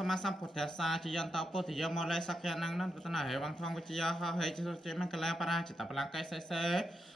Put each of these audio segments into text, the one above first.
សម្មាសម្ពុទ្ធសាជាយន្តោពុទ្ធយមលេសក្យណងនតនាហេវងថងវិជ្ជាហហេចសុជិមង្គលាបរាចិតបលង្កៃសេសេ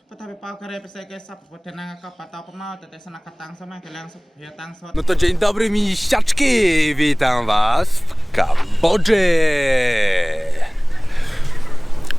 ពុទ្ធវិបោករេបសេកេសពពុទ្ធនាងកបតោបមោតទេសនកតាំងសមង្គលាសុភិតាំងសត No to dzień dobry mistrzaczki! Witam was w Kambodży!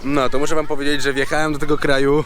No to muszę wam powiedzieć, że wjechałem do tego kraju e,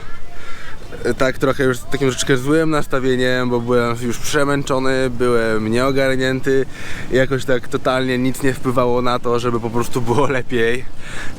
tak trochę już z takim troszeczkę złym nastawieniem, bo byłem już przemęczony, byłem nieogarnięty i jakoś tak totalnie nic nie wpływało na to, żeby po prostu było lepiej.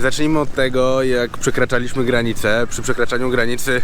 Zacznijmy od tego, jak przekraczaliśmy granicę. Przy przekraczaniu granicy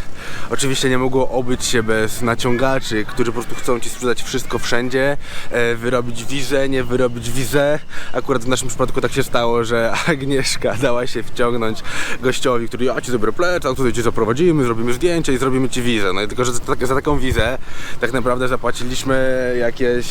oczywiście nie mogło obyć się bez naciągaczy, którzy po prostu chcą ci sprzedać wszystko wszędzie, e, wyrobić wizę, nie wyrobić wizę. Akurat w naszym przypadku tak się stało, że Agnieszka dała się wciągnąć gościowi, który ja ci zabiorę plecak, tutaj cię zaprowadzimy, zrobimy zdjęcie i zrobimy ci wizę. No i tylko, że za, tak- za taką wizę tak naprawdę zapłaciliśmy jakieś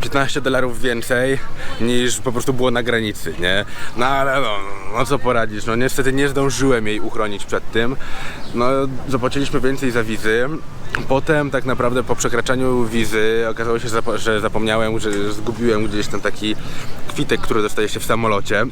15 dolarów więcej niż po prostu było na granicy, nie? No ale no, no co poradzisz, no niestety nie zdążyłem jej uchronić przed tym. No zapłaciliśmy więcej za wizy. Potem tak naprawdę po przekraczaniu wizy okazało się, że zapo- że zapomniałem, że zgubiłem gdzieś ten taki kwitek, który dostaje się w samolocie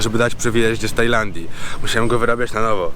żeby dać przy wyjeździe z Tajlandii. Musiałem go wyrabiać na nowo.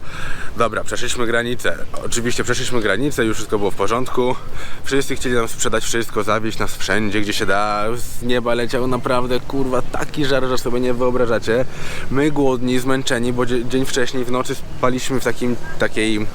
Dobra, przeszliśmy granicę. Oczywiście przeszliśmy granicę, już wszystko było w porządku. Wszyscy chcieli nam sprzedać wszystko, zawieźć nas wszędzie, gdzie się da. Z nieba leciał naprawdę, kurwa, taki żar, że sobie nie wyobrażacie. My głodni, zmęczeni, bo dzie- dzień wcześniej w nocy spaliśmy w takim, takiej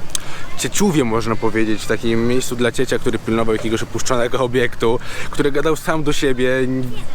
cieciuwie można powiedzieć, w takim miejscu dla ciecia, który pilnował jakiegoś opuszczonego obiektu, który gadał sam do siebie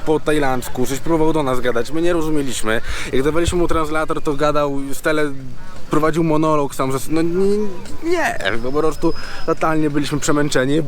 po tajlandzku, coś próbował do nas gadać, my nie rozumieliśmy. Jak dawaliśmy mu translator, to gadał z tele, prowadził monolog sam, no nie, nie, po prostu totalnie byliśmy przemęczeni.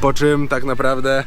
Po czym tak naprawdę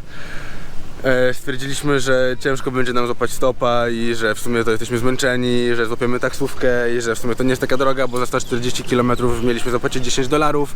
e, stwierdziliśmy, że ciężko będzie nam złapać stopa i że w sumie to jesteśmy zmęczeni, że złapiemy taksówkę i że w sumie to nie jest taka droga, bo za 140 km mieliśmy zapłacić 10 dolarów.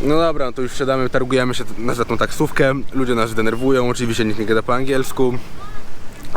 No dobra, no to już wsiadamy, targujemy się na- za tą taksówkę, ludzie nas denerwują, oczywiście nikt nie gada po angielsku.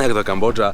Jak to Kambodża.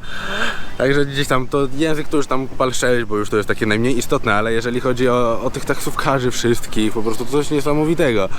Także gdzieś tam to język to już tam pal 6, bo już to jest takie najmniej istotne, ale jeżeli chodzi o, o tych taksówkarzy wszystkich, po prostu coś niesamowitego.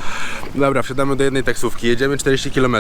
Dobra, wsiadamy do jednej taksówki, jedziemy 40 km.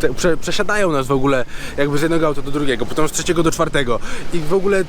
Te, prze, przesiadają nas w ogóle jakby z jednego auta do drugiego, potem z trzeciego do czwartego i w ogóle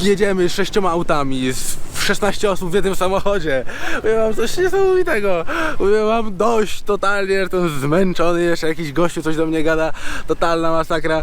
jedziemy sześcioma autami, z 16 osób w jednym samochodzie. Mówię, mam coś niesamowitego. Mówię, mam dość totalnie, to zmęczony, jeszcze jakiś gościu coś do mnie gada, totalna masakra.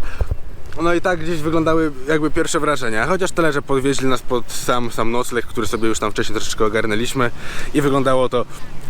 No i tak gdzieś wyglądały jakby pierwsze wrażenia, chociaż tyle, że podwieźli nas pod sam, sam nocleg, który sobie już tam wcześniej troszeczkę ogarnęliśmy i wyglądało to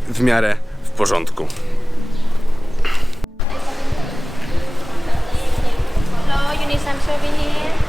w miarę w porządku. Hello, you need some souvenir?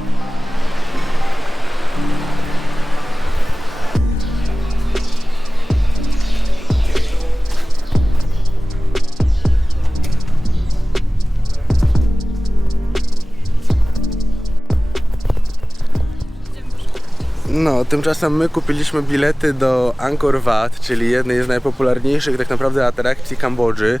Tymczasem my kupiliśmy bilety do Angkor Wat, czyli jednej z najpopularniejszych tak naprawdę atrakcji Kambodży,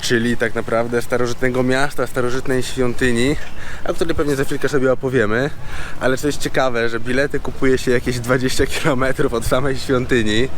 czyli tak naprawdę starożytnego miasta, starożytnej świątyni, o której pewnie za chwilkę sobie opowiemy. Ale co jest ciekawe, że bilety kupuje się jakieś 20 km od samej świątyni,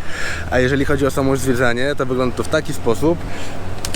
a jeżeli chodzi o samo zwiedzanie, to wygląda to w taki sposób,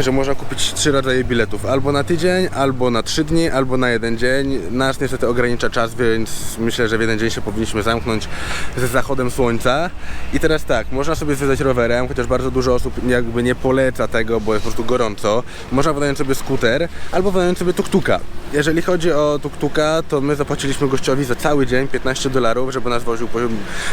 że można kupić trzy rodzaje biletów. Albo na tydzień, albo na trzy dni, albo na jeden dzień. Nas niestety ogranicza czas, więc myślę, że w jeden dzień się powinniśmy zamknąć ze zachodem słońca. I teraz tak, można sobie zwiedzać rowerem, chociaż bardzo dużo osób jakby nie poleca tego, bo jest po prostu gorąco. Można wynająć sobie skuter, albo wynająć sobie tuktuka. Jeżeli chodzi o tuktuka, to my zapłaciliśmy gościowi za cały dzień 15 dolarów, żeby nas woził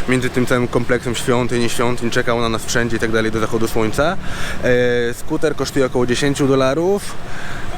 między tym całym kompleksem świątyń i świątyń, czekał na nas wszędzie i tak dalej do zachodu słońca. E, skuter kosztuje około 10 dolarów,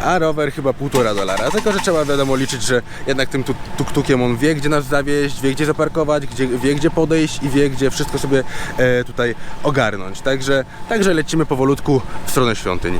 a rower chyba 1,5 dolara. Tylko, że trzeba wiadomo liczyć, że jednak tym tu- tuktukiem on wie, gdzie nas zawieźć, wie, gdzie zaparkować, gdzie, wie, gdzie podejść i wie, gdzie wszystko sobie e, tutaj ogarnąć. Także, także lecimy powolutku w stronę świątyń.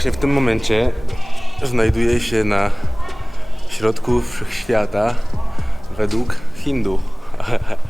Właśnie w tym momencie znajduję się na środku wszechświata według Hindu.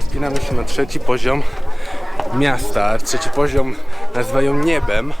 wspinamy się na trzeci poziom miasta. Trzeci poziom nazywają niebem.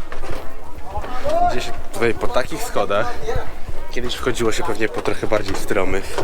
Gdzieś tutaj po takich schodach. Kiedyś wchodziło się pewnie po trochę bardziej stromych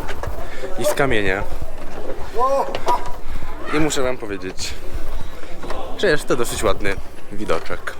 i z kamienia. I muszę wam powiedzieć, że jest to dosyć ładny widoczek.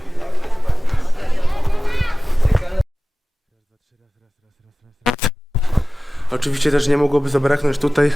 Oczywiście też nie mogłoby zabraknąć tutaj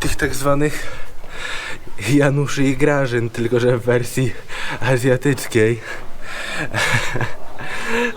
tych tak zwanych Januszy i Grażyn, tylko że w wersji azjatyckiej.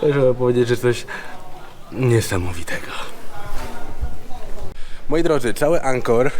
Trzeba powiedzieć, że coś niesamowitego. Moi drodzy, cały Angkor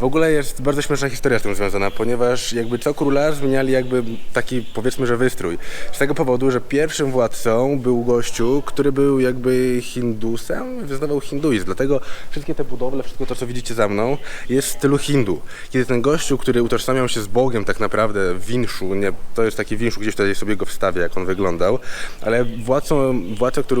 w ogóle jest bardzo śmieszna historia z tym związana, ponieważ jakby co króla zmieniali jakby taki powiedzmy, że wystrój. Z tego powodu, że pierwszym władcą był gościu, który był jakby Hindusem, wyznawał hinduizm. Dlatego wszystkie te budowle, wszystko to co widzicie za mną jest w stylu Hindu. Kiedy ten gościu, który utożsamiał się z Bogiem tak naprawdę, Winszu, nie, to jest taki Winszu, gdzieś tutaj sobie go wstawię, jak on wyglądał, ale władcą, władca, który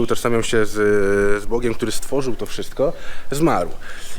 utożsamiał się z, z Bogiem, który stworzył to wszystko, zmarł.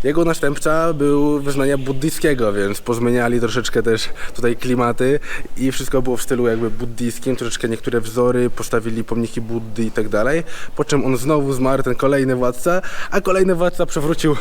Jego następca był wyznania buddyjskiego, więc pozmieniali troszeczkę też tutaj klimaty i wszystko było w stylu jakby buddyjskim, troszeczkę niektóre wzory, postawili pomniki Buddy i tak dalej, po czym on znowu zmarł, ten kolejny władca, a kolejny władca przewrócił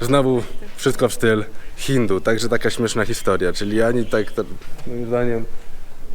znowu wszystko w styl Hindu, także taka śmieszna historia, czyli ani tak, to, moim zdaniem,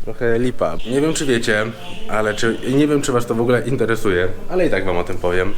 trochę lipa. Nie wiem czy wiecie, ale czy, nie wiem czy was to w ogóle interesuje, ale i tak wam o tym powiem.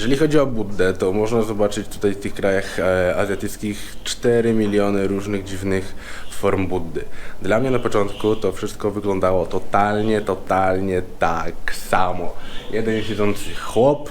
Jeżeli chodzi o Buddę, to można zobaczyć tutaj w tych krajach e, azjatyckich 4 miliony różnych dziwnych form Buddy. Dla mnie na początku to wszystko wyglądało totalnie, totalnie tak samo. Jeden siedzący chłop,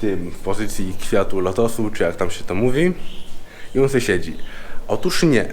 tym w pozycji kwiatu lotosu, czy jak tam się to mówi, i on sobie siedzi. Otóż nie.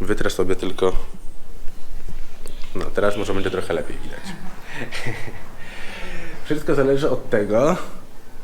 Wytrę sobie tylko no, teraz może będzie trochę lepiej widać. Wszystko zależy od tego,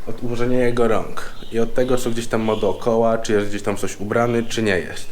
od ułożenia jego rąk i od tego, co gdzieś tam ma dookoła, czy jest gdzieś tam coś ubrany, czy nie jest.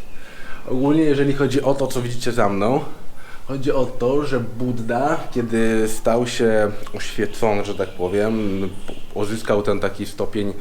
Ogólnie, jeżeli chodzi o to, co widzicie za mną, chodzi o to, że Buddha, kiedy stał się oświecony, że tak powiem, uzyskał ten taki stopień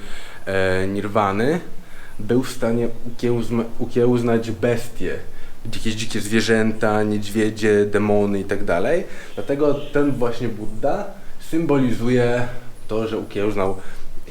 e, nirwany, był w stanie ukiełznać bestie, jakieś dzikie zwierzęta, niedźwiedzie, demony i tak dalej. Dlatego ten właśnie Buddha symbolizuje to, że ukiełznał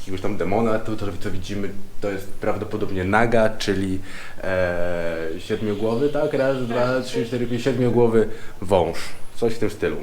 jakiegoś tam demona, to, to co widzimy to jest prawdopodobnie naga, czyli e, siedmiogłowy, tak? Raz, dwa, trzy, cztery, pięć, siedmiogłowy wąż. Coś w tym stylu.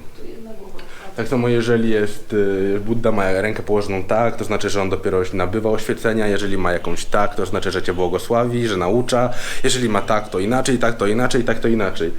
Tak samo jeżeli jest, y, Buddha ma rękę położoną tak, to znaczy, że on dopiero nabywa oświecenia, jeżeli ma jakąś tak, to znaczy, że cię błogosławi, że naucza, jeżeli ma tak, to inaczej, tak, to inaczej, tak, to inaczej.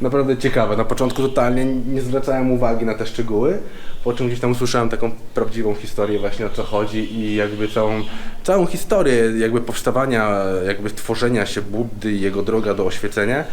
Naprawdę ciekawe, na początku totalnie nie zwracałem uwagi na te szczegóły, po czym gdzieś tam usłyszałem taką prawdziwą historię właśnie o co chodzi i jakby całą, całą historię jakby powstawania, jakby tworzenia się Buddy i jego droga do oświecenia,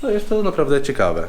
to jest to naprawdę ciekawe.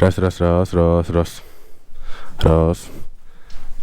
Raz, raz, raz, raz, raz. Raz.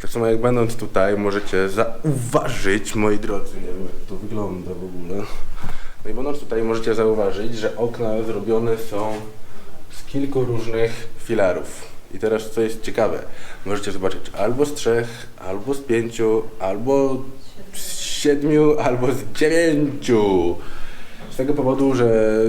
Tak samo jak będąc tutaj możecie zauważyć, moi drodzy, nie wiem jak to wygląda w ogóle. No i będąc tutaj możecie zauważyć, że okna zrobione są z kilku różnych filarów. I teraz co jest ciekawe, możecie zobaczyć albo z trzech, albo z pięciu, albo z siedmiu, albo z dziewięciu. Z tego powodu, że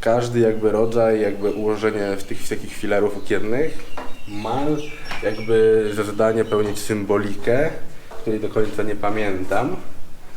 każdy jakby rodzaj, jakby ułożenie w tych takich filarów okiennych ma jakby za zadanie pełnić symbolikę, której do końca nie pamiętam,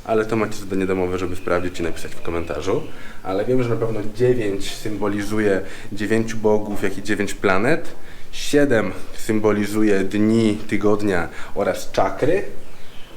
ale to macie zadanie domowe, żeby sprawdzić i napisać w komentarzu. Ale wiem, że na pewno 9 symbolizuje 9 bogów, jak i 9 planet. 7 symbolizuje dni, tygodnia oraz czakry.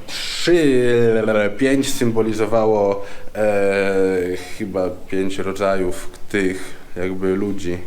3, 5 symbolizowało e, chyba 5 rodzajów tych jakby ludzi,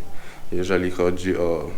jeżeli chodzi o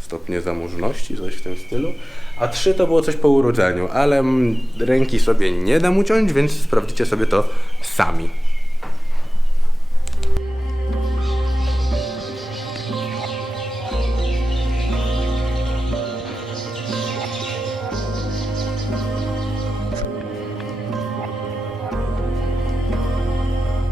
stopnie zamożności, coś w tym stylu. A 3 to było coś po urodzeniu, ale ręki sobie nie dam uciąć, więc sprawdzicie sobie to sami.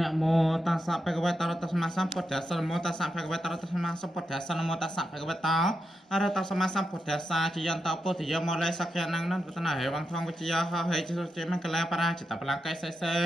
នមោតស្សៈភគវតរតសម្មាសម្ពុទ្ធស្សនមោតស្សៈភគវតរតសម្មាសម្ពុទ្ធស្សនមោតស្សៈភគវតអរតសម្មាសម្ពុទ្ធសាជាយន្តពុទ្ធយមលេសក្យានងនវតនាហេវងថងវិជ្ជាហហេជិជិមកាលាបរាចតបលង្កៃសេសេ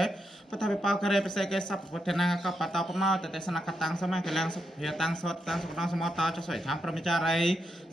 បថាវិបោករេបសេកេសពុទ្ធនាងកបតោបមោតទេសនកតាំងសមកាលាំងសុភាតាំងសតតាំងសុខងសមតចសុយថាប្រមចារី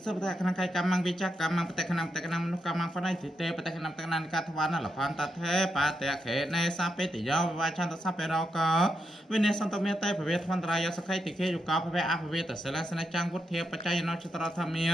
សុបតក្នុងកាយកម្មវិជ្ជាកម្មបតក្នុងបតក្នុងមនុស្សកម្មផ្នែកទិទេបតក្នុងបតក្នុងកាធវណ្ណលផន្តតថេបតៈខេនេសាពេតិយោវិវាចន្តសពេរោកោវិនិសន្តមេតេភវេធន្តរាយសខៃតិខេយុកោភវេអភវេតសិលសនចាំងវុទ្ធាបច្ច័យណោចត្រធម្មា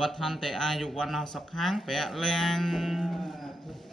វត្ថន្តិអាយុវណ្ណោសុខាងពលំខំ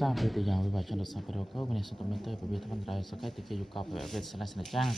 សាវិទ្យាវិវជនសាប្រកោវិនិសកម្មទៅពវិធបណ្ដៃសកតិកេយុកពវិស្លាសនចាំង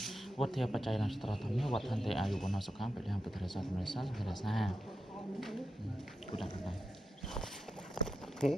វត្ថិបច្ច័យរស្ត្រធម្មវត្ថន្តេអាយុវណសុខំពលាមពធរសាសមរសាហិរសាគុដាក់បណ្ដៃហេ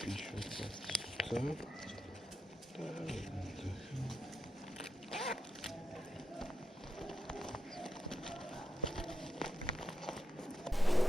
ពីឈប់ទៅ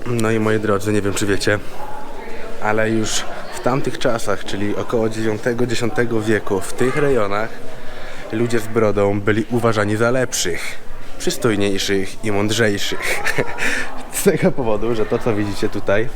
No i moi drodzy, nie wiem czy wiecie, ale już w tamtych czasach, czyli około IX-X wieku, w tych rejonach ludzie z brodą byli uważani za lepszych, przystojniejszych i mądrzejszych. Z tego powodu, że to co widzicie tutaj,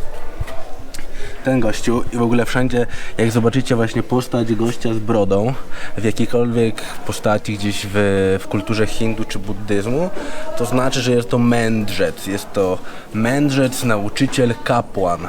ten gościu i w ogóle wszędzie, jak zobaczycie właśnie postać gościa z brodą w jakiejkolwiek postaci gdzieś w, w kulturze hindu czy buddyzmu, to znaczy, że jest to mędrzec. Jest to mędrzec, nauczyciel, kapłan.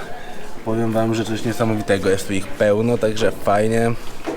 Powiem wam, że coś niesamowitego. Jest tu ich pełno, także fajnie.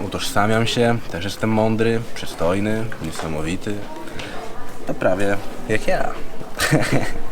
Utożsamiam się. Też jestem mądry, przystojny, niesamowity. To prawie jak ja.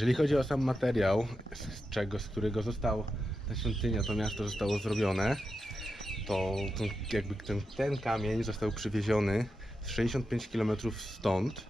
Jeżeli chodzi o sam materiał, z czego, z którego został ta świątynia, to miasto zostało zrobione, to ten, jakby ten, ten kamień został przywieziony z 65 km stąd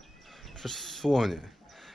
przez słonie.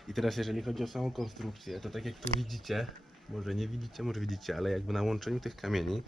I teraz jeżeli chodzi o samą konstrukcję, to tak jak tu widzicie, może nie widzicie, może widzicie, ale jakby na łączeniu tych kamieni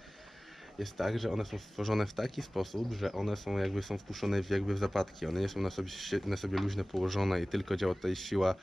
jest tak, że one są stworzone w taki sposób, że one są jakby są wpuszczone w, jakby w zapadki. One nie są na sobie, na sobie luźno położone i tylko działa tutaj siła,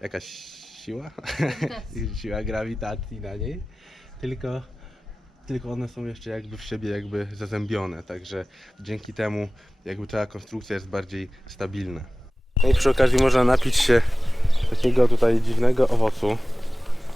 jakaś siła? siła grawitacji na niej. Tylko, tylko one są jeszcze jakby w siebie jakby zazębione, także dzięki temu jakby cała konstrukcja jest bardziej stabilna. No i przy okazji można napić się takiego tutaj dziwnego owocu,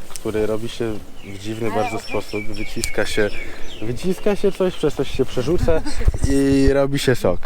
który robi się w dziwny bardzo sposób. Wyciska się, wyciska się coś, przez coś się przerzuca i robi się sok.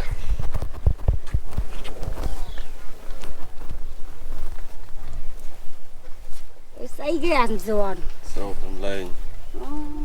Sa'y gayan zuwan. So, kamlain. Oh.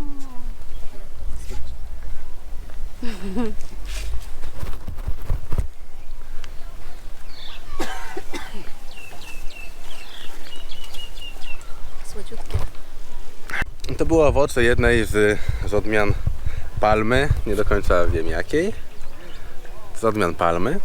To było owoce jednej z, z odmian palmy, nie do końca wiem jakiej. Z odmian palmy.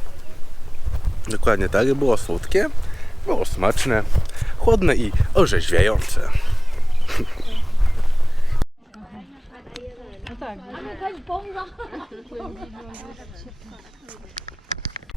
Dokładnie tak, było słodkie, było smaczne chłodne i orzeźwiające.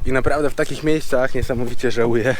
I naprawdę w takich miejscach niesamowicie żałuję,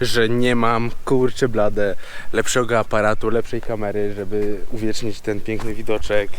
że nie mam kurczę blade lepszego aparatu, lepszej kamery, żeby uwiecznić ten piękny widoczek.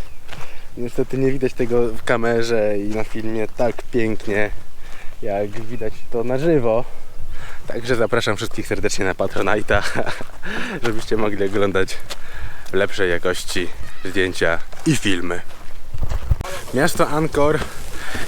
Niestety nie widać tego w kamerze i na filmie tak pięknie, jak widać to na żywo. Także zapraszam wszystkich serdecznie na Patronite'a, żebyście mogli oglądać lepszej jakości zdjęcia i filmy. Miasto Angkor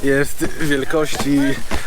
jest wielkości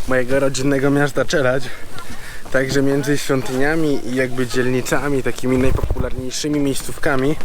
mojego rodzinnego miasta Czeladź. Także między świątyniami i jakby dzielnicami, takimi najpopularniejszymi miejscówkami,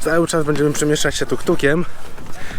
cały czas będziemy przemieszczać się tuk-tukiem.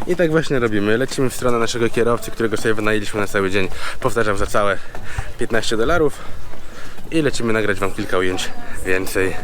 I tak właśnie robimy. Lecimy w stronę naszego kierowcy, którego sobie wynajęliśmy na cały dzień. Powtarzam za całe 15 dolarów. I lecimy nagrać Wam kilka ujęć więcej.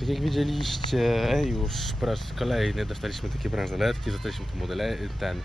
Tak jak widzieliście, już po raz kolejny dostaliśmy takie bransoletki, zostaliśmy pomodele, ten,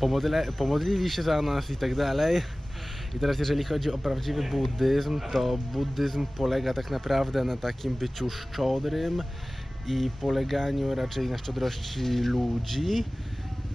pomodele, pomodlili się za nas i tak dalej. I teraz jeżeli chodzi o prawdziwy buddyzm, to buddyzm polega tak naprawdę na takim byciu szczodrym i poleganiu raczej na szczodrości ludzi.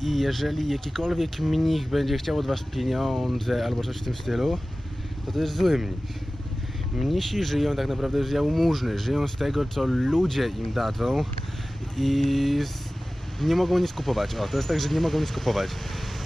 I jeżeli jakikolwiek mnich będzie chciał od was pieniądze albo coś w tym stylu, to to jest zły mnich. Mnisi żyją tak naprawdę z jałmużny, żyją z tego, co ludzie im dadzą i nie mogą nic kupować. O, to jest tak, że nie mogą nic kupować.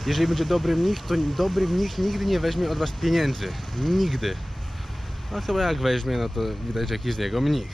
Jeżeli będzie dobry mnich, to dobry mnich nigdy nie weźmie od was pieniędzy. Nigdy. No chyba jak weźmie, no to widać jaki z niego mnich.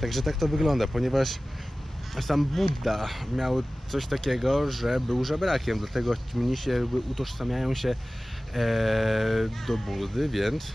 Także tak to wygląda, ponieważ sam Buddha miał coś takiego, że był żebrakiem, dlatego mnisi jakby utożsamiają się e, do Buddy, więc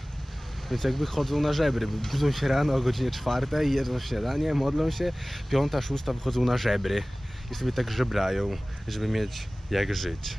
więc jakby chodzą na żebry. Budzą się rano o godzinie czwartej, jedzą śniadanie, modlą się, piąta, szósta wychodzą na żebry i sobie tak żebrają, żeby mieć jak żyć.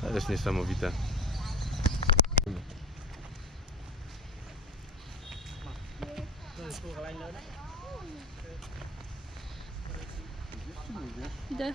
To jest niesamowite. Idę.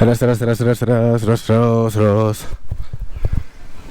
Raz, raz, raz, raz, raz, raz, raz, raz.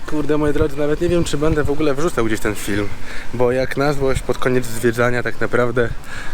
Kurde, moi drodzy, nawet nie wiem, czy będę w ogóle wrzucał gdzieś ten film, bo jak na złość pod koniec zwiedzania tak naprawdę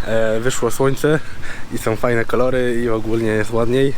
e, wyszło słońce i są fajne kolory i ogólnie jest ładniej.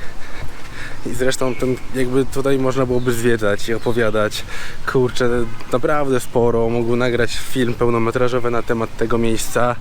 I zresztą ten, jakby tutaj można byłoby zwiedzać i opowiadać, kurczę, naprawdę sporo. Mógłbym nagrać film pełnometrażowy na temat tego miejsca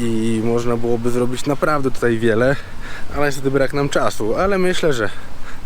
i można byłoby zrobić naprawdę tutaj wiele, ale niestety brak nam czasu. Ale myślę, że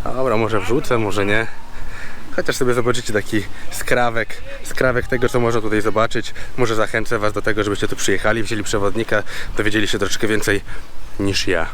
dobra, może wrzucę, może nie. Chociaż sobie zobaczycie taki skrawek, skrawek tego, co można tutaj zobaczyć. Może zachęcę Was do tego, żebyście tu przyjechali, wzięli przewodnika, dowiedzieli się troszeczkę więcej niż ja.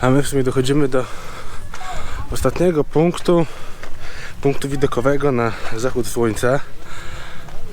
A my w sumie dochodzimy do ostatniego punktu, punktu widokowego na zachód słońca,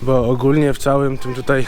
bo ogólnie w całym tym tutaj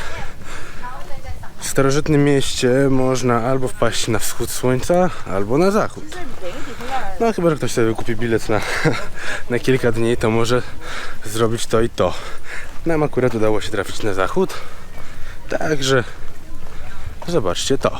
starożytnym mieście można albo wpaść na wschód słońca, albo na zachód. No chyba, że ktoś sobie kupi bilet na, na kilka dni, to może zrobić to i to. Nam akurat udało się trafić na zachód, także zobaczcie to.